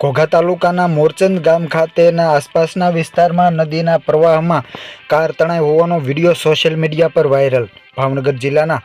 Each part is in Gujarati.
ઘોઘા તાલુકાના મોરચંદ ગામ ખાતેના આસપાસના વિસ્તારમાં નદીના પ્રવાહમાં કાર તણાઈ હોવાનો વીડિયો સોશિયલ મીડિયા પર વાયરલ. ભાવનગર જિલ્લાના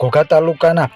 ઘોઘા તાલુકાના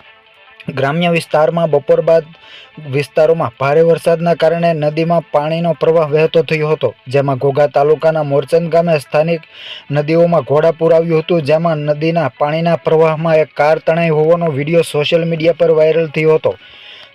ગ્રામ્ય વિસ્તારમાં બપોર બાદ વિસ્તારોમાં ભારે વરસાદના કારણે નદીમાં પાણીનો પ્રવાહ વહેતો થયો હતો, જેમાં ઘોઘા તાલુકાના મોરચંદ ગામે સ્થાનિક નદીઓમાં ઘોડાપુર આવ્યું હતું, જેમાં નદીના પાણીના પ્રવાહમાં એક કાર તણાઈ હોવાનો વીડિયો સોશિયલ મીડિયા પર વાયરલ થયો હતો.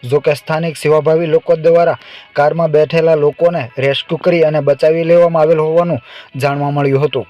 જોકે સ્થાનિક સેવાભાવી લોકો દ્વારા કારમાં બેઠેલા લોકોને રેસ્ક્યુ કરી અને બચાવી લેવામાં આવેલ હોવાનું જાણવા મળ્યું હતું.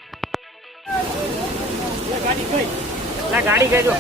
ગાડી ગઈ જો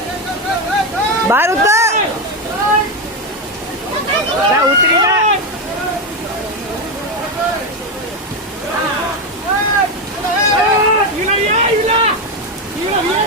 બહાર ઉતર લા ઉતરી લા ના તો બડી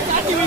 ગાડી નો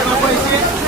નાખો પૈસા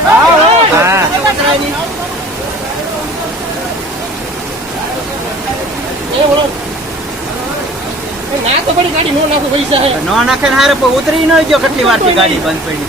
ઉતરી ન ગયો કેટલી વાર ગાડી બંધ પડી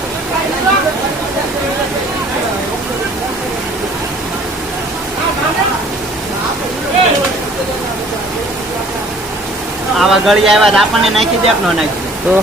આવા ગળી આવ્યા આપણને નાખી દે ન નાખી દે?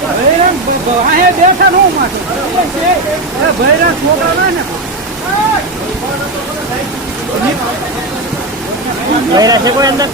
નહીં બેઠા નો માથે ભૈરા છોકરા ના. ને છે કોઈ અંદર?